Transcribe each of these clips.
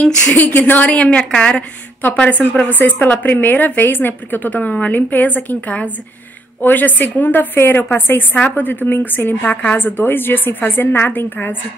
Gente, ignorem a minha cara. Tô aparecendo pra vocês pela primeira vez, né? Porque eu tô dando uma limpeza aqui em casa. Hoje é segunda-feira, eu passei sábado e domingo sem limpar a casa, dois dias sem fazer nada em casa.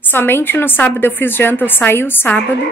Somente no sábado eu fiz janta, eu saí o sábado,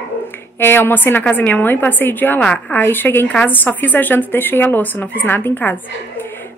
é, almocei na casa da minha mãe e passei o dia lá. Aí cheguei em casa, só fiz a janta e deixei a louça, não fiz nada em casa.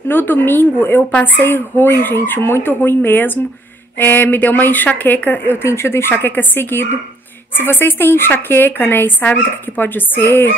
No domingo eu passei ruim, gente, muito ruim mesmo. É, me deu uma enxaqueca, eu tenho tido enxaqueca seguido. Se vocês têm enxaqueca, né, e sabem do que, pode ser,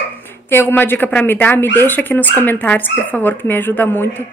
tem alguma dica para me dar, me deixa aqui nos comentários, por favor, que me ajuda muito.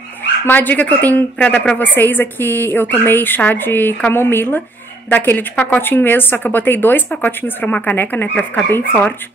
Uma dica que eu tenho para dar para vocês é que eu tomei chá de camomila, daquele de pacotinho mesmo, só que eu botei dois pacotinhos para uma caneca, né, para ficar bem forte.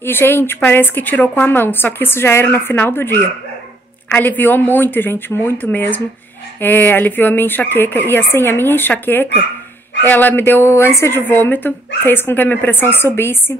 E, gente, parece que tirou com a mão, só que isso já era no final do dia. Aliviou muito, gente, muito mesmo. É, aliviou a minha enxaqueca. E, assim, a minha enxaqueca ela me deu ânsia de vômito, fez com que a minha pressão subisse,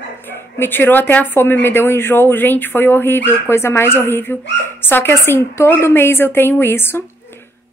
me tirou até a fome, me deu um enjoo. Gente, foi horrível, coisa mais horrível. Só que assim, todo mês eu tenho isso.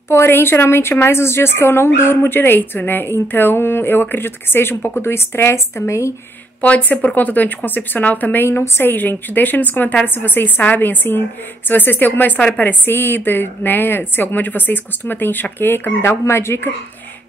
Porém, geralmente é mais os dias que eu não durmo direito, né? Então, eu acredito que seja um pouco do estresse também. Pode ser por conta do anticoncepcional também, não sei, gente. Deixem nos comentários se vocês sabem, assim, se vocês têm alguma história parecida, né? Se alguma de vocês costuma ter enxaqueca, me dá alguma dica.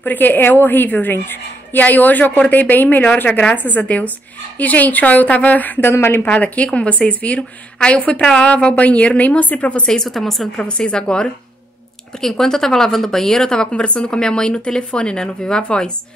Porque é horrível, gente. E aí hoje eu acordei bem melhor já, graças a Deus. E, gente, ó, eu tava dando uma limpada aqui, como vocês viram. Aí eu fui pra lá lavar o banheiro, nem mostrei pra vocês, vou estar tá mostrando pra vocês agora. Porque enquanto eu tava lavando o banheiro, eu tava conversando com a minha mãe no telefone, né, no Viva Voz.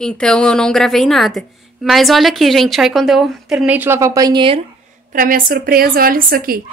Então eu não gravei nada. Mas olha aqui, gente, aí quando eu terminei de lavar o banheiro, pra minha surpresa, olha isso aqui.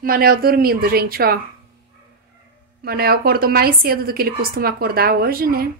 O Manel dormindo, gente, ó. O Manel acordou mais cedo do que ele costuma acordar hoje, né?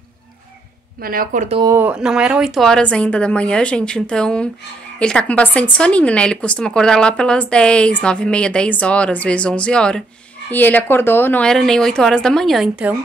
Manel acordou, não era 8 horas ainda da manhã, gente, então ele tá com bastante soninho, né? Ele costuma acordar lá pelas 10, 9 e meia, 10 horas, às vezes 11 horas. E ele acordou, não era nem 8 horas da manhã, então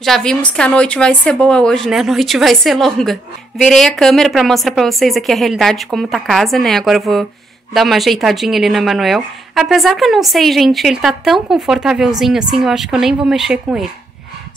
já vimos que a noite vai ser boa hoje, né? A noite vai ser longa. Virei a câmera para mostrar para vocês aqui a realidade de como tá a casa, né? Agora eu vou dar uma ajeitadinha ali no Emanuel. Apesar que eu não sei, gente, ele tá tão confortávelzinho assim, eu acho que eu nem vou mexer com ele.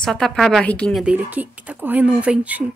Só tapar a barriguinha dele aqui, que tá correndo um ventinho.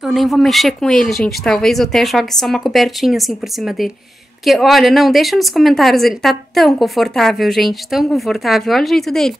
Eu nem vou mexer com ele, gente. Talvez eu até jogue só uma cobertinha assim por cima dele. Porque, olha, não, deixa nos comentários. Ele tá tão confortável, gente. Tão confortável. Olha o jeito dele.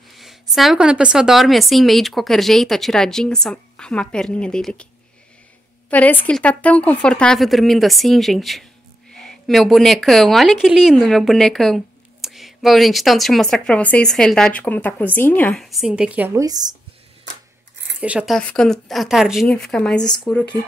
Sabe quando a pessoa dorme assim, meio de qualquer jeito, atiradinho? Só arrumar a perninha dele aqui. Parece que ele tá tão confortável dormindo assim, gente. Meu bonecão. Olha que lindo, meu bonecão. Bom, gente, então deixa eu mostrar aqui pra vocês a realidade de como tá a cozinha. Acender aqui a luz. Já tá ficando a tardinha, fica mais escuro aqui.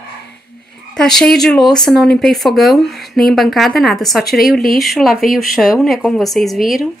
Tá cheio de louça, não limpei fogão, nem bancada, nada. Só tirei o lixo, lavei o chão, né, como vocês viram.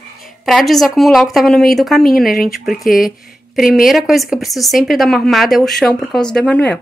Pra desacumular o que tava no meio do caminho, né, gente? Porque primeira coisa que eu preciso sempre dar uma arrumada é o chão por causa do Emanuel.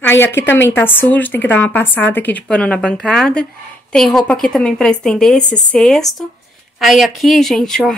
Aí aqui também tá sujo, tem que dar uma passada aqui de pano na bancada. Tem roupa aqui também pra estender esse cesto. Aí aqui, gente, ó,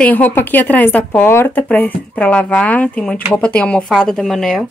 tem roupa aqui atrás da porta pra lavar. Tem um monte de roupa, tem almofada da Manel.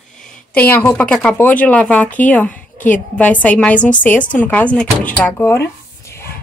Tem a roupa que acabou de lavar aqui, ó. Que vai sair mais um cesto, no caso, né? Que eu vou tirar agora.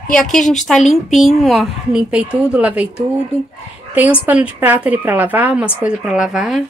E aqui a gente tá limpinho, ó. Limpei tudo, lavei tudo. Tem uns panos de prata ali pra lavar, umas coisas pra lavar.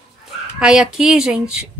Aí aqui, gente...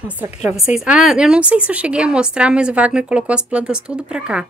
Vou mostrar aqui pra vocês. Ah, eu não sei se eu cheguei a mostrar, mas o Wagner colocou as plantas tudo pra cá.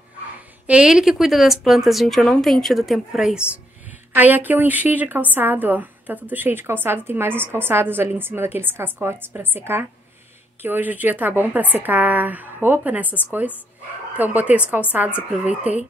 É ele que cuida das plantas, gente. Eu não tenho tido tempo pra isso. Aí aqui eu enchi de calçado, ó. Tá tudo cheio de calçado. Tem mais uns calçados ali em cima daqueles cascotes pra secar. Que hoje o dia tá bom pra secar roupa, nessas coisas. Então botei os calçados, aproveitei.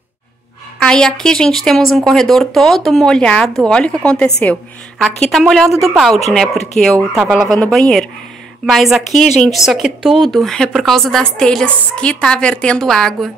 Aí aqui, gente, temos um corredor todo molhado. Olha o que aconteceu. Aqui tá molhado do balde, né? Porque eu tava lavando o banheiro. Mas aqui, gente, só que tudo é por causa das telhas que tá vertendo água.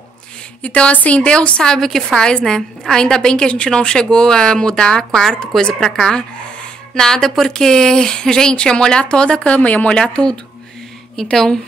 Então, assim, Deus sabe o que faz, né? Ainda bem que a gente não chegou a mudar quarto, coisa pra cá. Nada, porque, gente, ia molhar toda a cama, ia molhar tudo. Então,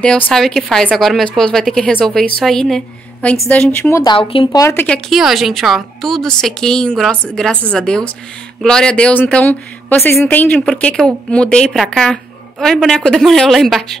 Deus sabe o que faz. Agora meu esposo vai ter que resolver isso aí, né? Antes da gente mudar. O que importa é que aqui, ó, gente, ó, tudo sequinho, graças a Deus. Glória a Deus. Então, vocês entendem por que, que eu mudei pra cá? Olha o boneco da mulher lá embaixo.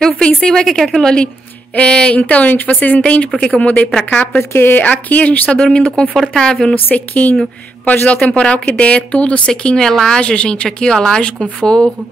Eu pensei, ué, o que é aquilo ali? É, então, gente, vocês entendem por que, que eu mudei pra cá? Porque aqui a gente tá dormindo confortável, no sequinho. Pode dar o temporal que der, tudo sequinho é laje, gente. Aqui, ó, laje com forro.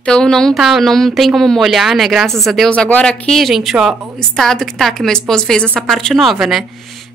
Então não tá, não tem como molhar, né? Graças a Deus. Agora aqui, gente, ó, o estado que tá, que meu esposo fez essa parte nova, né?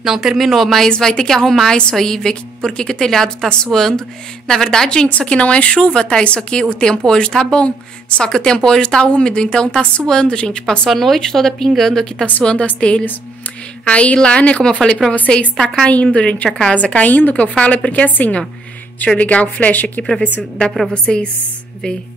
Não terminou, mas vai ter que arrumar isso aí, ver que, por que, que o telhado tá suando. Na verdade, gente, isso aqui não é chuva, tá? Isso aqui, o tempo hoje tá bom. Só que o tempo hoje tá úmido, então tá suando, gente. Passou a noite toda pingando aqui, tá suando as telhas. Aí lá, né, como eu falei pra vocês, tá caindo, gente, a casa. Caindo, que eu falo, é porque assim, ó. Deixa eu ligar o flash aqui pra ver se dá pra vocês ver.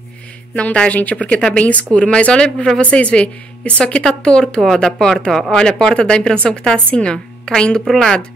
Não dá, gente, é porque tá bem escuro. Mas olha pra vocês ver. Isso aqui tá torto, ó, da porta, ó. Olha, a porta dá a impressão que tá assim, ó caindo pro lado.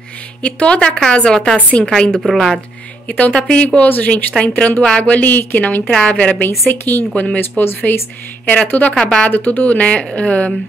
E toda a casa ela tá assim caindo pro lado. Então tá perigoso, gente, tá entrando água ali que não entrava, era bem sequinho quando meu esposo fez, era tudo acabado, tudo, né, uh,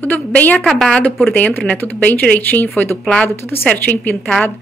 tudo bem acabado por dentro, né, tudo bem direitinho, foi duplado, tudo certinho pintado.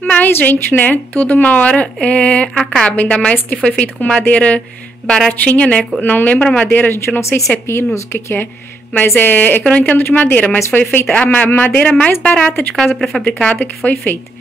Mas, gente, né, tudo uma hora é, acaba, ainda mais que foi feito com madeira baratinha, né, não lembro a madeira, gente, eu não sei se é pinos, o que que é, mas é, é que eu não entendo de madeira, mas foi feita a madeira mais barata de casa pré-fabricada que foi feita.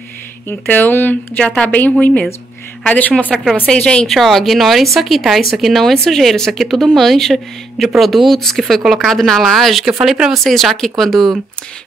Então, já tá bem ruim mesmo. Ah, deixa eu mostrar pra vocês, gente, ó, ignorem isso aqui, tá? Isso aqui não é sujeira, isso aqui é tudo mancha de produtos que foi colocado na laje, que eu falei pra vocês já que quando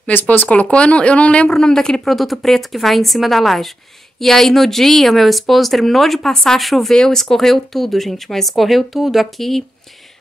meu esposo colocou, eu não, eu não lembro o nome daquele produto preto que vai em cima da laje. E aí, no dia, meu esposo terminou de passar, choveu, escorreu tudo, gente, mas escorreu tudo aqui,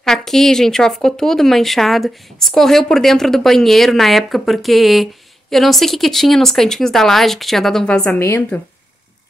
Aqui, gente, ó, ficou tudo manchado. Escorreu por dentro do banheiro na época, porque eu não sei o que, que tinha nos cantinhos da laje, que tinha dado um vazamento.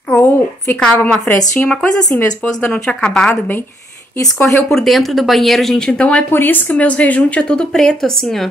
Ou ficava uma frestinha, uma coisa assim. Meu esposo ainda não tinha acabado bem. E escorreu por dentro do banheiro, gente. Então é por isso que meus rejuntos é tudo preto, assim, ó.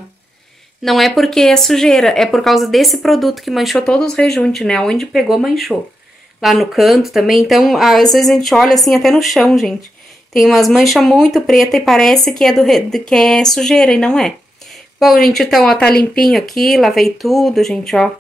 Não é porque é sujeira, é por causa desse produto que manchou todos os rejuntos, né? Onde pegou, manchou. Lá no canto também. Então, às vezes a gente olha assim até no chão, gente. Tem umas manchas muito preta e parece que é, do, que é sujeira e não é. Bom, gente, então, ó, tá limpinho aqui, lavei tudo, gente, ó.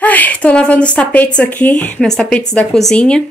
Ai, tô lavando os tapetes aqui, meus tapetes da cozinha.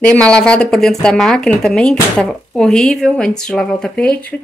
Dei uma lavada por dentro da máquina também, que tava horrível antes de lavar o tapete.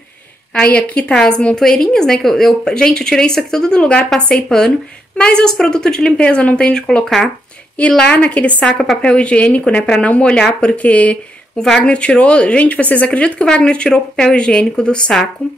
Aí aqui tá as montoeirinhas, né, que eu, eu... Gente, eu tirei isso aqui tudo do lugar, passei pano. Mas os produtos de limpeza não tem de colocar. E lá naquele saco papel higiênico, né, pra não molhar, porque o Wagner tirou. Gente, vocês acreditam que o Wagner tirou o papel higiênico do saco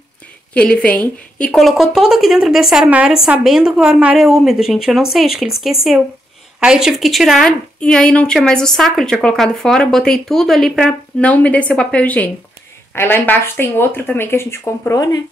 que ele vem e colocou todo aqui dentro desse armário, sabendo que o armário é úmido, gente? Eu não sei, acho que ele esqueceu. Aí eu tive que tirar e aí não tinha mais o saco, ele tinha colocado fora, botei tudo ali pra não me descer o papel higiênico. Aí lá embaixo tem outro também que a gente comprou, né?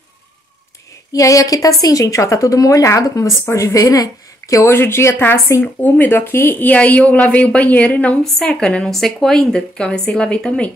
E aí aqui tá assim, gente, ó, tá tudo molhado, como você pode ver, né? Porque hoje o dia tá assim úmido aqui e aí eu lavei o banheiro e não seca, né? Não secou ainda, porque eu recém lavei também.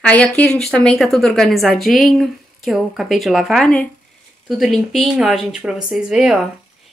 Aí aqui a gente também tá tudo organizadinho, que eu acabei de lavar, né? Tudo limpinho, ó, gente, pra vocês verem, ó.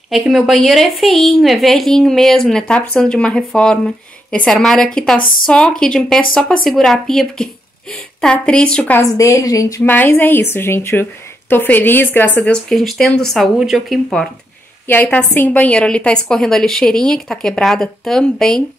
É que meu banheiro é feinho, é velhinho mesmo, né? Tá precisando de uma reforma. Esse armário aqui tá só aqui de pé, só pra segurar a pia, porque tá triste o caso dele, gente. Mas é isso, gente. Eu tô feliz, graças a Deus, porque a gente tendo saúde é o que importa. E aí tá assim o banheiro, ali tá escorrendo a lixeirinha, que tá quebrada também.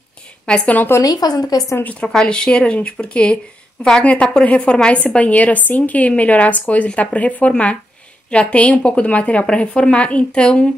Mas que eu não tô nem fazendo questão de trocar a lixeira, gente, porque o Wagner tá por reformar esse banheiro assim que melhorar as coisas, ele tá por reformar. Já tem um pouco do material para reformar, então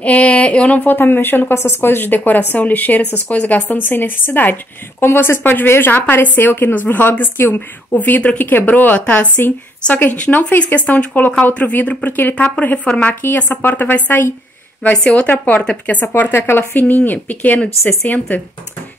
é, eu não vou estar tá mexendo com essas coisas de decoração, lixeira, essas coisas, gastando sem necessidade. Como vocês podem ver, já apareceu aqui nos vlogs que o, o vidro aqui quebrou, tá assim. Só que a gente não fez questão de colocar outro vidro porque ele tá por reformar aqui e essa porta vai sair vai ser outra porta, porque essa porta é aquela fininha, pequena, de 60,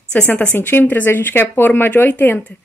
60 centímetros, e a gente quer pôr uma de 80.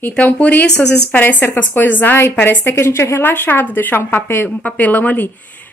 Então, por isso, às vezes parece certas coisas, ai, parece até que a gente é relaxado deixar um, papel, um papelão ali.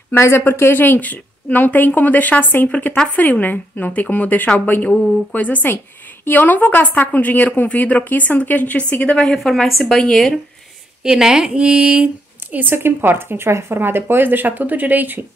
Mas é porque, gente, não tem como deixar sem porque tá frio, né? Não tem como deixar o banho, o coisa sem. E eu não vou gastar com dinheiro com vidro aqui, sendo que a gente em seguida vai reformar esse banheiro. E, né, e isso é que importa, que a gente vai reformar depois, deixar tudo direitinho.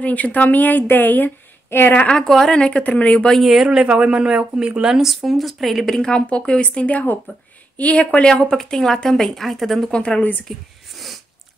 Gente, então a minha ideia era agora, né, que eu terminei o banheiro, levar o Emanuel comigo lá nos fundos para ele brincar um pouco e eu estender a roupa. E recolher a roupa que tem lá também. Ai, tá dando contra-luz aqui.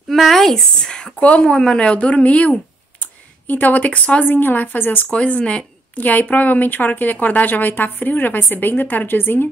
Mas, como o Emanuel dormiu, então eu vou ter que sozinha lá fazer as coisas, né? E aí, provavelmente, a hora que ele acordar já vai estar tá frio, já vai ser bem da tardezinha.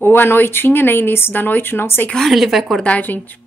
Ou a noitinha, né? Início da noite, não sei que hora ele vai acordar, gente.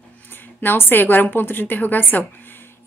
Não sei, agora é um ponto de interrogação.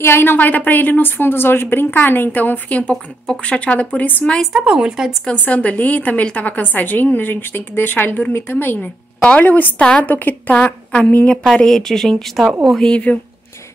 E aí não vai dar pra ele nos fundos hoje brincar, né? Então eu fiquei um pouco, um pouco chateada por isso, mas tá bom, ele tá descansando ali, também ele tava cansadinho? A gente tem que deixar ele dormir também, né? Olha o estado que tá a minha parede, gente, tá horrível.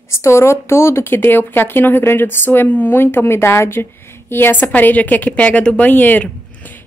Estourou tudo que deu, porque aqui no Rio Grande do Sul é muita umidade. E essa parede aqui é que pega do banheiro.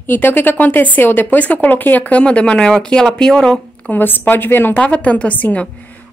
Então, o que que aconteceu? Depois que eu coloquei a cama do Emanuel aqui, ela piorou. Como você pode ver, não tava tanto assim, ó.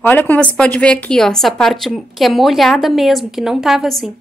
Olha como você pode ver aqui, ó, essa parte que é molhada mesmo, que não tava assim.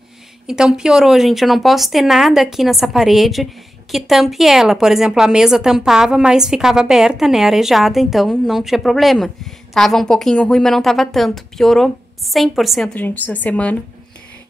Então, piorou, gente. Eu não posso ter nada aqui nessa parede que tampe ela. Por exemplo, a mesa tampava, mas ficava aberta, né, arejada, então não tinha problema. Tava um pouquinho ruim, mas não tava tanto. Piorou 100%, gente, essa semana.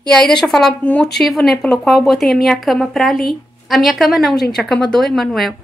E aí, deixa eu falar o motivo, né, pelo qual eu botei a minha cama pra ali. A minha cama não, gente, a cama do Emanuel.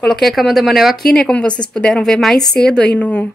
Coloquei a cama do Emanuel aqui, né, como vocês puderam ver mais cedo aí no,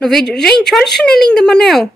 no vídeo. Gente, olha o chinelinho do Emanuel.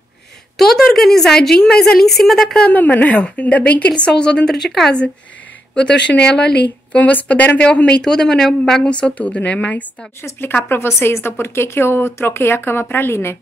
Todo organizadinho, mas ali em cima da cama, Emanuel. Ainda bem que ele só usou dentro de casa. Botei o chinelo ali. Como vocês puderam ver, eu arrumei tudo, mas eu bagunçou tudo, né? Mas tá. Deixa eu explicar pra vocês, então, por que que eu troquei a cama pra ali, né?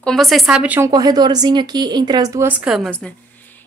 Como vocês sabem, tinha um corredorzinho aqui entre as duas camas, né?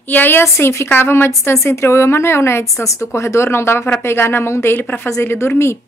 E aí, assim, ficava uma distância entre eu e o Manuel, né? A distância do corredor não dava para pegar na mão dele para fazer ele dormir.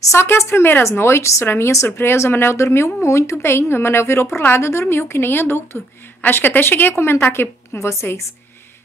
Só que as primeiras noites, pra minha surpresa, o Manuel dormiu muito bem. O Manuel virou pro lado e dormiu, que nem adulto. Acho que até cheguei a comentar aqui com vocês.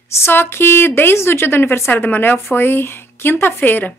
Só que desde o dia do aniversário do Emanuel foi quinta-feira.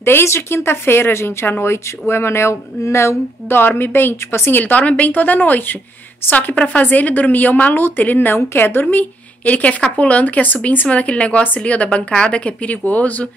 Desde quinta-feira, gente, à noite, o Emanuel não dorme bem. Tipo assim, ele dorme bem toda noite. Só que para fazer ele dormir é uma luta, ele não quer dormir. Ele quer ficar pulando, quer subir em cima daquele negócio ali, ó, da bancada, que é perigoso.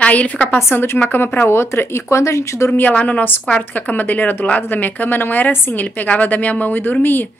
Aí ele fica passando de uma cama para outra. E quando a gente dormia lá no nosso quarto, que a cama dele era do lado da minha cama, não era assim. Ele pegava da minha mão e dormia.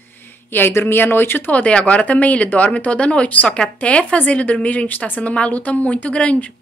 E aí dormia a noite toda. E agora também ele dorme toda noite. Só que até fazer ele dormir, gente, tá sendo uma luta muito grande.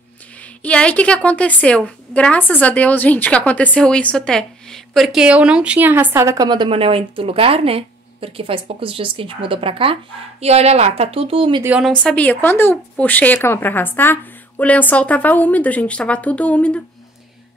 E aí o que, que aconteceu? Graças a Deus, gente, que aconteceu isso até. Porque eu não tinha arrastado a cama do Manel ainda do lugar, né? Porque faz poucos dias que a gente mudou pra cá. E olha lá, tá tudo úmido e eu não sabia. Quando eu puxei a cama pra arrastar, o lençol tava úmido, gente. Tava tudo úmido.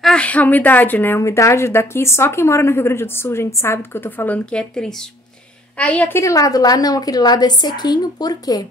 Ai, a umidade, né? A umidade daqui, só quem mora no Rio Grande do Sul, gente sabe do que eu tô falando, que é triste. Aí aquele lado lá, não, aquele lado é sequinho, por quê?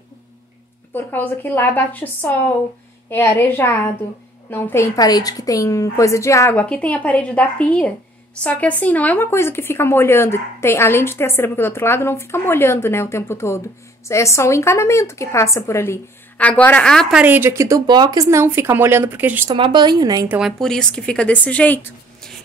Por causa que lá bate sol, é arejado, não tem parede que tem coisa de água. Aqui tem a parede da pia. Só que assim, não é uma coisa que fica molhando. Tem, além de ter a cerâmica do outro lado, não fica molhando, né, o tempo todo. É só o encanamento que passa por ali. Agora, a parede aqui do box não fica molhando porque a gente toma banho, né? Então é por isso que fica desse jeito.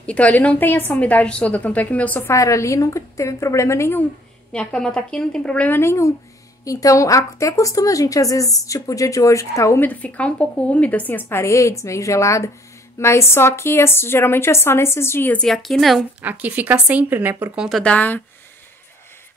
Então ele não tem essa umidade toda, tanto é que meu sofá era ali e nunca teve problema nenhum. Minha cama tá aqui, não tem problema nenhum. Então, até costuma a gente, às vezes, tipo, o dia de hoje que tá úmido, ficar um pouco úmido, assim, as paredes, meio gelada. Mas só que é, geralmente é só nesses dias. E aqui não. Aqui fica sempre, né? Por conta da...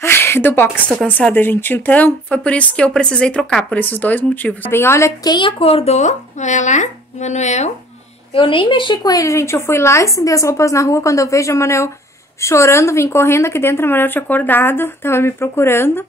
Ai, do box, tô cansada, gente. Então, foi por isso que eu precisei trocar, por esses dois motivos. Bem, olha quem acordou. Olha lá, Manuel. Eu nem mexi com ele, gente. Eu fui lá estender as roupas na rua. Quando eu vejo o Manuel chorando, vim correndo aqui dentro. O Manuel tinha acordado, tava me procurando.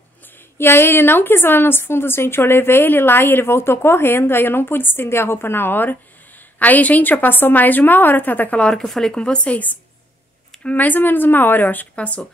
E aí ele não quis lá nos fundos, gente. Eu levei ele lá e ele voltou correndo. Aí eu não pude estender a roupa na hora. Aí, gente, já passou mais de uma hora, tá? Daquela hora que eu falei com vocês. Mais ou menos uma hora, eu acho que passou.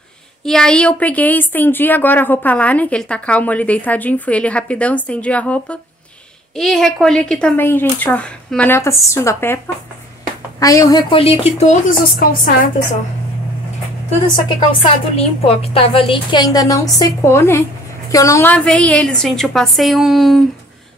E aí eu peguei, estendi agora a roupa lá, né? Que ele tá calmo ali, deitadinho. Fui ele rapidão, estendi a roupa. E recolhi aqui também, gente, ó. O Manel tá assistindo a Peppa. Aí eu recolhi aqui todos os calçados, ó. Tudo isso aqui é calçado limpo, ó. Que tava ali, que ainda não secou, né? Que eu não lavei eles, gente. Eu passei um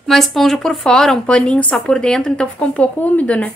uma esponja por fora, um paninho só por dentro, então ficou um pouco úmido, né?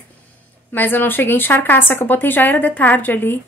Mas eu não cheguei a encharcar, só que eu botei já era de tarde ali.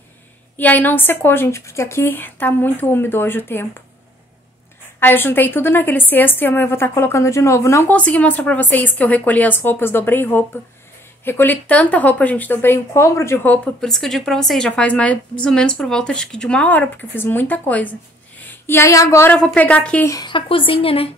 E aí não secou, gente, porque aqui tá muito úmido hoje o tempo. Aí eu juntei tudo naquele cesto e amanhã eu vou estar tá colocando de novo. Não consegui mostrar pra vocês que eu recolhi as roupas, dobrei roupa. Recolhi tanta roupa, gente, dobrei um combro de roupa, por isso que eu digo pra vocês, já faz mais ou menos por volta de, de uma hora, porque eu fiz muita coisa. E aí agora eu vou pegar aqui a cozinha, né?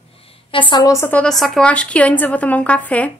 essa louça toda, só que eu acho que antes eu vou tomar um café.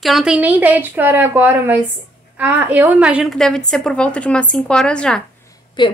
Que eu não tenho nem ideia de que hora é agora, mas ah, eu imagino que deve ser por volta de umas 5 horas já.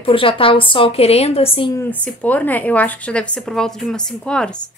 Por já estar tá o sol querendo, assim, se pôr, né? Eu acho que já deve ser por volta de umas 5 horas.